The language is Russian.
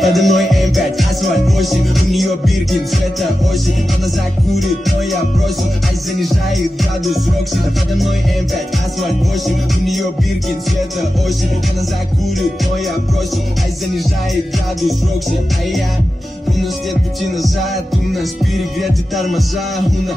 Подо мной M5, асфальт 8 У нее Биркин, цвета осень. Она закурит, но я бросил Ай занижает градус Рокси. Подо мной M5, асфальт 8 У нее Биркин, цвета осень. Она закурит, но я бросил Ай занижает градус Рокси. А я у нас нет пути назад, у нас перегреты тормоза, у нас